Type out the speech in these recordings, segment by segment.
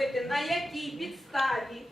встановити, на якій підставі,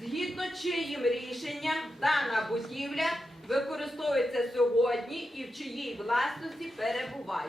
згідно чиїм рішенням, дана будівля використовується сьогодні і в чиїй власності перебуває.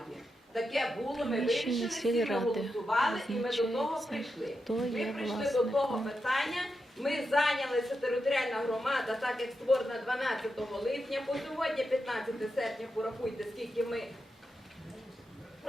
Таке було, ми вирішили, всі ми сільради голосували і ми до того прийшли. Ми прийшли до того питання. Ми зайнялися територіальна громада, так як створена 12 липня. По сьогодні, 15 серпня, порахуйте, скільки ми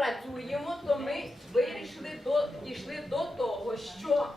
працюємо, то ми вирішили до дійшли до того, що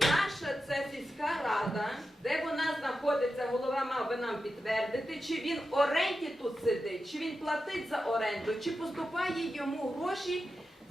наша це сільська рада, де вона знаходиться, голова мав би нам підтвердити, чи він оренді тут сидить, чи він платить за оренду, чи поступає йому гроші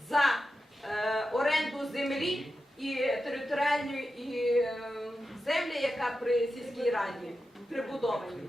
за е, оренду землі і територіальної е, землі, яка при сільській раді прибудовані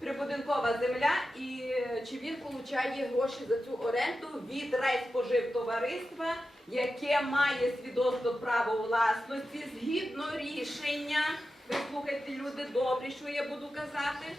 прибудинкова земля, і е, чи він получає гроші за цю оренду від райспоживтовариства, яке має свідоцтво право власності згідно рішення. Ви слухайте, люди добрі, що я буду казати.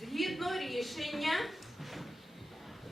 Згідно рішення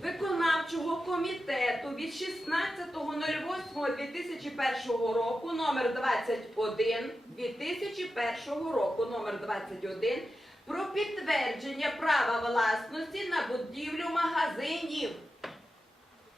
виконавчого комітету від 16.08.2001 року номер 21 2001 року номер 21 про підтвердження права власності на будівлю магазинів.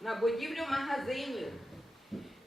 На будівлю магазинів.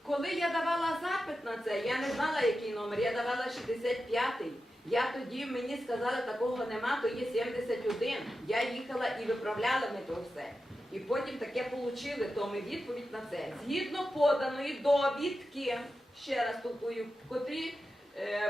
Коли я давала запит на це, я не знала, який номер, я давала 65-й. Я тоді мені сказали, такого нема, то є 71. Я їхала і виправляла ми то все. І потім таке отримали, то ми відповідь на це. Згідно поданої довідки, ще раз толкую, котрі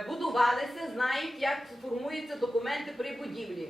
будувалися, знають, як формуються документи при будівлі.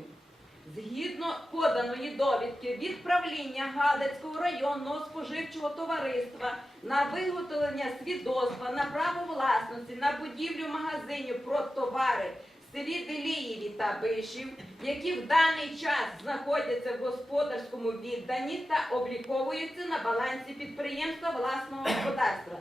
Згідно поданої довідки від правління Галицького районного споживчого товариства на виготовлення свідоцтва на право власності на будівлю магазинів про товари в селі Делієві та Бишів, які в даний час знаходяться в господарському відданні та обліковуються на балансі підприємства власного господарства.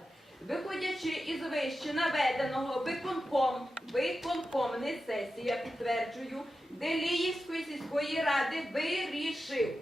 Виходячи із вище наведеного виконком, виконком, не сесія, підтверджую, Деліївської сільської ради вирішив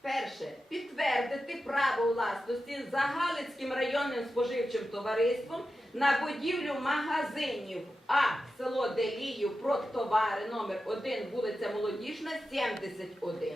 Перше, підтвердити право власності за Галицьким районним споживчим товариством на будівлю магазинів А, село Деліїв, продтовари номер 1, вулиця Молодіжна, 71.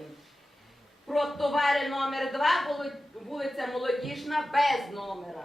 Продтовари номер 2, вулиця Молодіжна, без номера.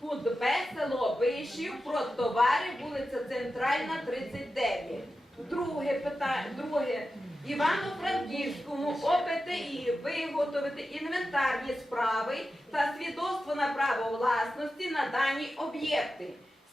Пункт Б, село Вишів, продтовари, вулиця Центральна, 39. Друге питання, друге. Івано-Франківському ОПТІ виготовити інвентарні справи та свідоцтво на право власності на дані об'єкти.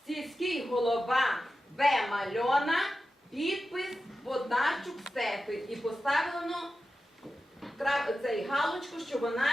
Сільський голова В. Мальона, підпис Водачук Стефи. І поставлено цей галочку, що вона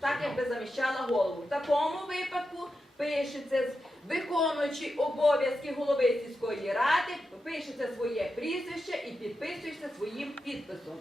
так якби заміщала голову. В такому випадку пишеться з- виконуючи обов'язки голови сільської ради, пишеться своє прізвище і підписується своїм підписом.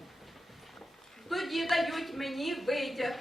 Тоді дають мені витяг,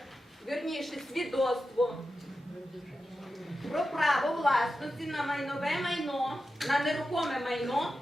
вірніше свідоцтво про право власності на майнове майно, на нерухоме майно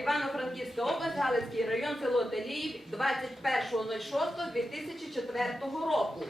Івано-Франківська область, Галицький район, село Деліїв 21.06.2004 року.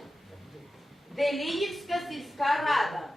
Деліївська сільська рада.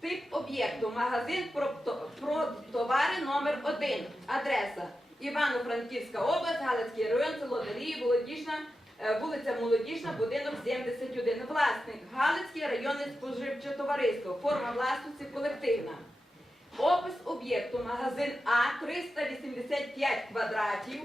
Тип об'єкту магазин про, товари номер 1 Адреса Івано-Франківська область, Галицький район, село Молодіжна, е, вулиця Молодіжна, будинок 71. Власник Галицьке районне споживче товариство. Форма власності колективна. Опис об'єкту магазин А 385 квадратів.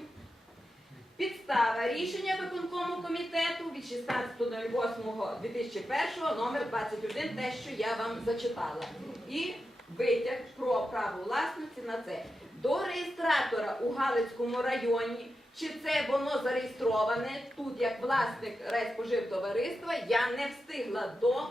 Підстава рішення виконкому комітету від 16.08.2001 номер 21, те, що я вам зачитала. І витяг про право власності на це. До реєстратора у Галицькому районі, чи це воно зареєстроване тут як власник райспоживтовариства, я не встигла до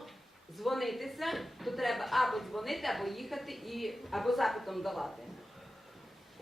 дзвонитися, то треба або дзвонити, або їхати, і, або запитом давати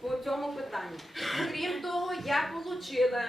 по цьому питанню. Крім того, я отримала,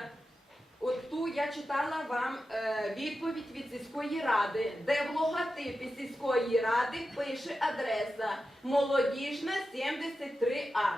от ту я читала вам е, відповідь від сільської ради, де в логотипі сільської ради пише адреса Молодіжна 73А.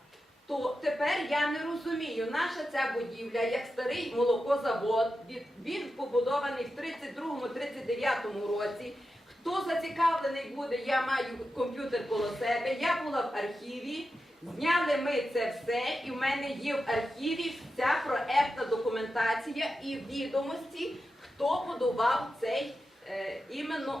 То тепер я не розумію, наша ця будівля, як старий молокозавод, він побудований в 32-39 році. Хто зацікавлений буде, я маю комп'ютер коло себе. Я була в архіві. Зняли ми це все, і в мене є в архіві вся проектна документація і відомості, хто будував цей е, іменно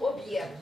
об'єкт.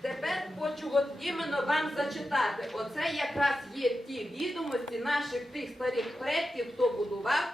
Тепер хочу от іменно вам зачитати. Оце якраз є ті відомості наших тих старих предків, хто будував.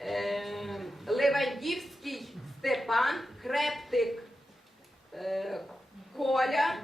Е, Левандівський Степан, Хрептик е, Коля,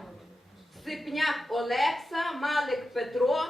Сипняк Олекса, Малик Петро,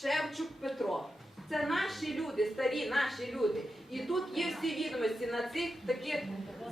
Шевчук Петро. Це наші люди, старі наші люди. І тут є всі відомості на цих таких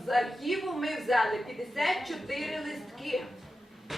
з архіву ми взяли 54 листки.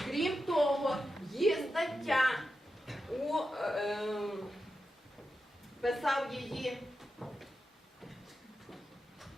Крім того, є стаття у е, ем, писав її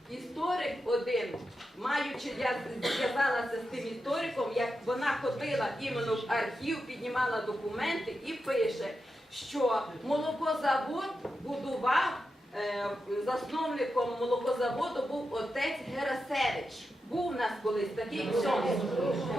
історик один, маючи, я зв'язалася з тим істориком, як вона ходила іменно в архів, піднімала документи і пише, що молокозавод будував, е, засновником молокозаводу був отець Герасевич. Був у нас колись такий ксьонз.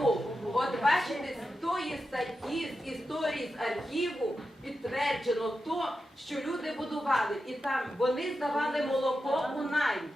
Був. От бачите, з тої статті, з історії з архіву підтверджено то, що люди будували. І там вони здавали молоко у найм.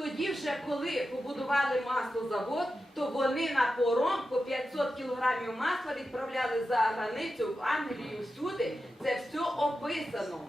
Тоді вже коли побудували маслозавод, то вони на пором по 500 кілограмів масла відправляли за границю в Англію всюди. Це все описано.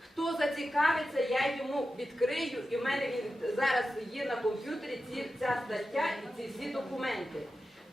Хто зацікавиться, я йому відкрию, і в мене він зараз є на комп'ютері ці, ця стаття і ці всі документи.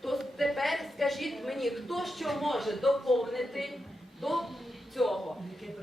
То тепер скажіть мені, хто що може доповнити до цього?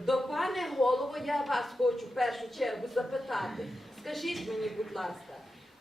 До пане голово, я вас хочу в першу чергу запитати. Скажіть мені, будь ласка,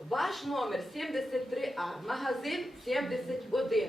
ваш номер 73А, магазин 71.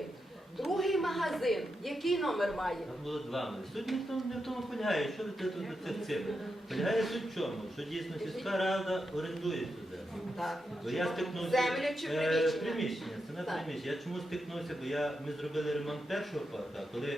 Другий магазин, який номер має? Там було два мене. Суть не в тому, не в тому полягає, що ви це тут до цих цифр. Полягає суть в чому, що дійсно сільська рада орендує цю землю. Так. Бо я стикнувся Землю чи Е, приміщення? приміщення, це на Так. приміщення. Я чому стикнувся, бо я ми зробили ремонт першого парка, коли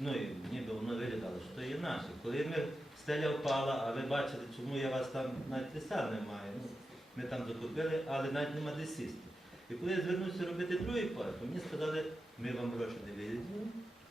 ну і ніби воно виглядало, що то є наше. Коли ми стеля впала, а ви бачили, чому я вас там навіть листа немає. Ну, ми там закупили, але навіть нема де сісти. І коли я звернувся робити другий парк, мені сказали, ми вам гроші не виділимо,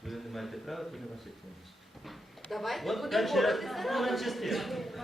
ви не маєте права, то не ваші книжки. Давайте От будемо перший боротися ну, менше з тим.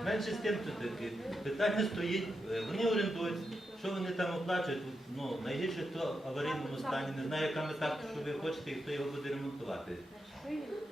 Менше з тим тут таке. Питання стоїть, е, вони орендують, що вони там оплачують, ну, найгірше то в аварійному стані, не знаю, яка мета, що ви хочете і хто його буде ремонтувати.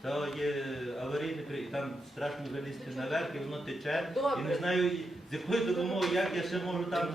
То є аварійний, при- і там страшно вилізти наверх, і воно тече, і Добре. не знаю, з якою допомогою, як я ще можу там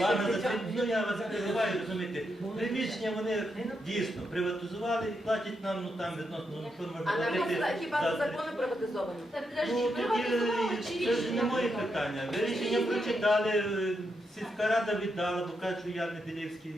Ладно, за це- ну я вас перебиваю, розумієте. Приміщення вони дійсно приватизували і платять нам, ну там відносно, ну що можна А на говорити. вас хіба за- це законно приватизовано? Та Ну, підожди, тоді приватизували чи це ж не рішення моє питання. Ви рішення прочитали, е, сільська рада віддала, бо кажуть, що я не Білівський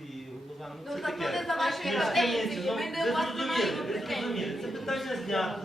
голова. Ну, Ну це так таке. вони за вашої Ні, каденції, ну, ми не до вас не маємо ви претензій. зрозуміли. Це питання знято.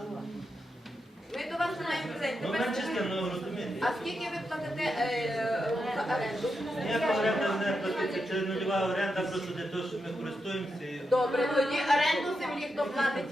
Ми до вас не маємо претензій. Ну, менше з ну розумієте. А скільки ви платите е, за оренду? Ніяка оренда не платиться, це нульова оренда просто для того, що ми користуємося. і- Добре, тоді оренду землі хто платить?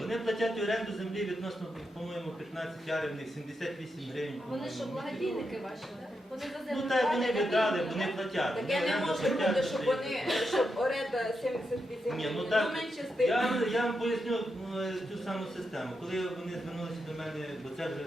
Вони платять оренду землі відносно, по-моєму, 15 ярів, в них 78 гривень. Вони що, благодійники ваші? Вони за землю Ну так вони платять, віддали, а вони платять. Таке Вони не оренду може платять, бути, щоб що вони, щоб оренда 78 Ні, ну гривень. так, менше з тим. Я, вам- я вам поясню ну, цю саму систему. Коли вони звернулися до мене, бо це вже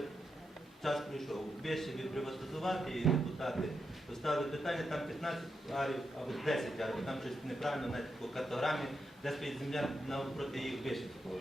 час прийшов, Бешеві приватизувати і депутати поставили питання, там 15 арів або 10 арів, там щось неправильно навіть по картограмі, де стоїть земля навпроти їх Бешевського.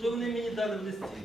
Що вони мені дали в листі?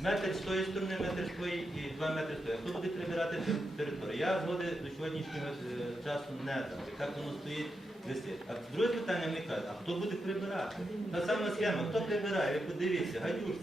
Метр з тої сторони, метр з тої і два метри з тої. Хто буде прибирати територію? Я згоди до сьогоднішнього е, часу не дам. Так воно стоїть в листі. А друге питання мені кажуть, а хто буде прибирати? Та сама схема, хто прибирає? Ви подивіться, гадюшник.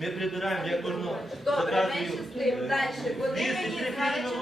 Ми прибираємо, я кожного Добре, заказую менше з тим. е, Дальше. Вони мені кажуть,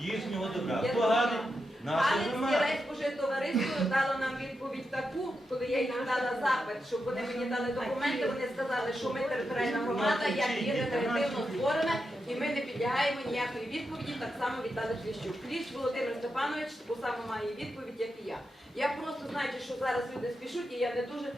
їхнього добра. Погано? Наша громада. райспожит товариство дало нам відповідь таку, коли я їм дала запит, щоб вони мені дали документи, вони сказали, що ми територіальна громада, як є рекреативно створена, і ми не підлягаємо ніякої відповіді, так само віддали Кліщук. Кліщ Володимир Степанович таку саму має відповідь, як і я. Я просто знаючи, що зараз люди спішуть, і я не дуже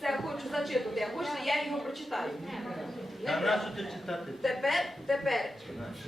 це хочу зачитувати. А хочете, я його прочитаю. Не А треба. нащо це читати? Тепер, тепер,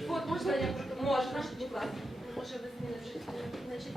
от можна я можна, будь ласка. Може ви змінити. Значить,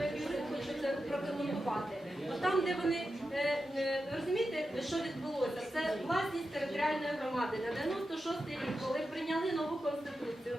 е, хочу це прокоментувати. От там, де вони, е, е, розумієте, що відбулося? Це власність територіальної громади. На 96 рік, коли прийняли нову конституцію,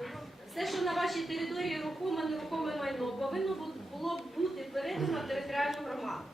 все, що на вашій території рухоме, нерухоме майно, повинно бу- було бути передано територіальну громаду.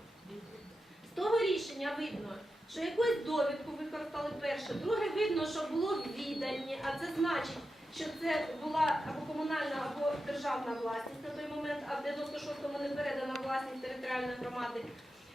З того рішення видно, що якусь довідку використали перше, друге видно, що було віддані, а це значить, що це була або комунальна, або державна власність на той момент, а в 96-му не передана власність територіальної громади.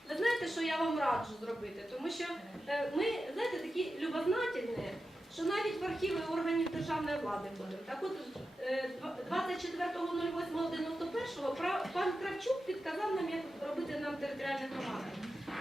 Ви знаєте, що я вам раджу зробити? Тому що е, ми, знаєте, такі любознательні, що навіть архіви органів державної влади ходимо. Так от е, два- 24.08.91 пан Кравчук підказав нам, як робити нам територіальну громаду.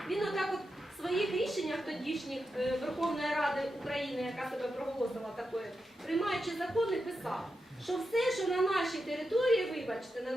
Він отак от в своїх рішеннях тодішніх е, Верховної Ради України, яка себе проголосила такою, приймаючи закони, писав, що все, що на нашій території, вибачте, на,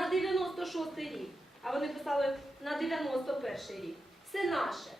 на 96 рік, а вони писали на 91 рік, все наше.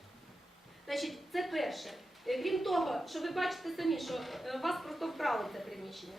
Значить, це перше. Е, Крім того, що ви бачите самі, що е, вас просто вкрали це приміщення.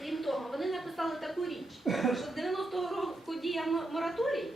Крім того, вони написали таку річ, що з 90-го року діяв мораторій,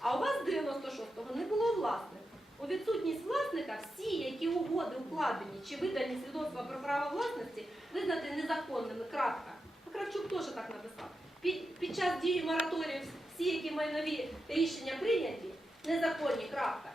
а у вас з 96-го не було власника. У відсутність власника всі, які угоди укладені чи видані свідоцтва про право власності, визнати незаконними. Крапка. А Кравчук теж так написав. Під, під час дії мораторію всі, які майнові рішення прийняті, незаконні. Крапка.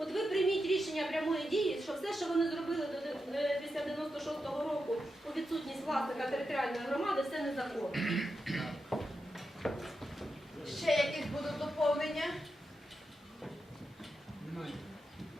От ви прийміть рішення прямої дії, що все, що вони зробили до е, після 96-го року у відсутність власника територіальної громади, все незаконно. Ще якісь будуть доповнення?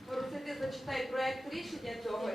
Поросити зачитай проект рішення цього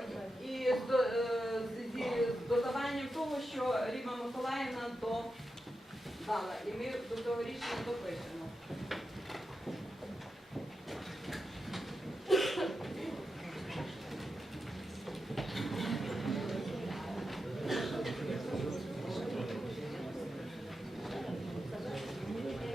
і з, до- е, з, з додаванням того, що Ріма Миколаївна додала. І ми до того рішення допишемо.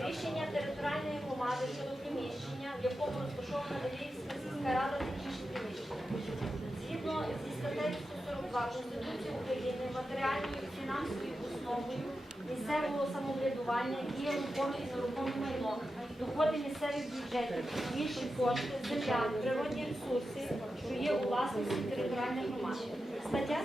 Рішення територіальної громади щодо приміщення, в якому розташована Львівська сільська рада та інші приміщення. Згідно зі статтею 142 Конституції України, матеріальною і фінансовою основою місцевого самоврядування є рухоме і нерухоме майно, доходи місцевих бюджетів, інші кошти, земля, природні ресурси, що є у власності територіальної громади. Стаття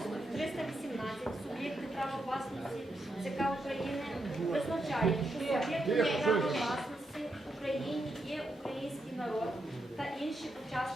318 суб'єкти права власності ЦК України визначає, що суб'єктами права власності в Україні є український народ та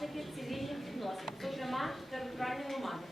інші цивільних відносин, зокрема територіальні громади.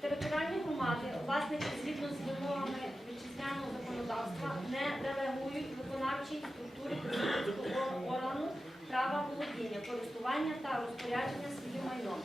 Територіальні громади, власники згідно з вимогами вітчизняного законодавства, не делегують виконавчій структурі органу права володіння, користування та розпорядження своїм майном.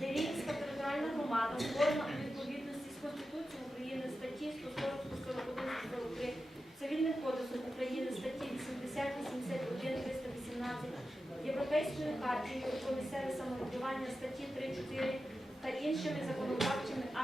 Делінська територіальна громада створена у відповідності з Конституцією України статті 140,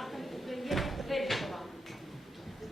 актами України вирішила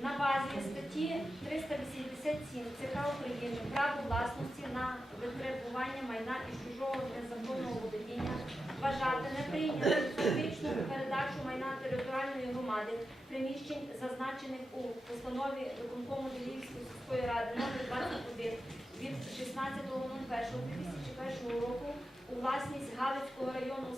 на базі статті 387 ЦК України право власності на витребування майна із чужого незаконного володіння вважати неприйнятим фактичну передачу майна територіальної громади приміщень, зазначених у постанові виконкому Львівської сільської ради номер 21 від 16.01.2001 року у власність Галицького районного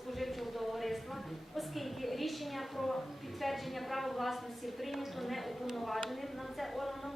споживчого товариства, оскільки рішення про підтвердження права власності прийнято неуповноваженим на це органом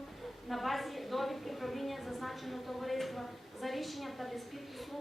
на базі довідки правління зазначеного товариства за рішенням та без підпису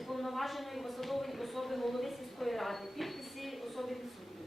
уповноваженої посадової особи голови сільської ради, підписі особи відсутні.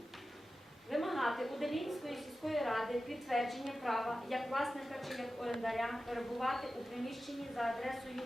Вимагати у Делінської сільської ради підтвердження права як власника чи як орендаря перебувати у приміщенні за адресою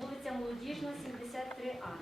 вулиця Молодіжна, 73А.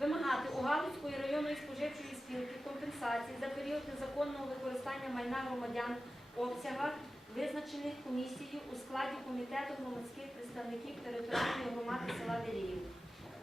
Вимагати у Галицької районної споживчої спілки компенсації за період незаконного використання майна громадян в обсягах, визначених комісією у складі комітету громадських представників територіальної громади села Деліїв.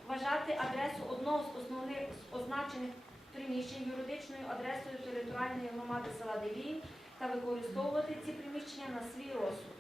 Вважати адресу одного з основних означених приміщень юридичною адресою територіальної громади села Деліїв та використовувати ці приміщення на свій розсуд.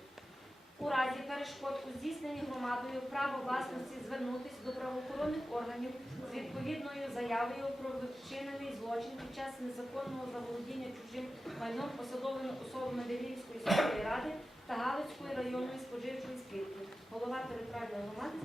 У разі перешкод у здійсненні громадою право власності звернутися до правоохоронних органів з відповідною заявою про вчинений злочин під час незаконного заволодіння чужим майном посадовими особами Делівської сільської ради та Галицької районної споживчої спілки, голова територіальної громади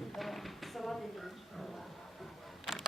села Деліїв.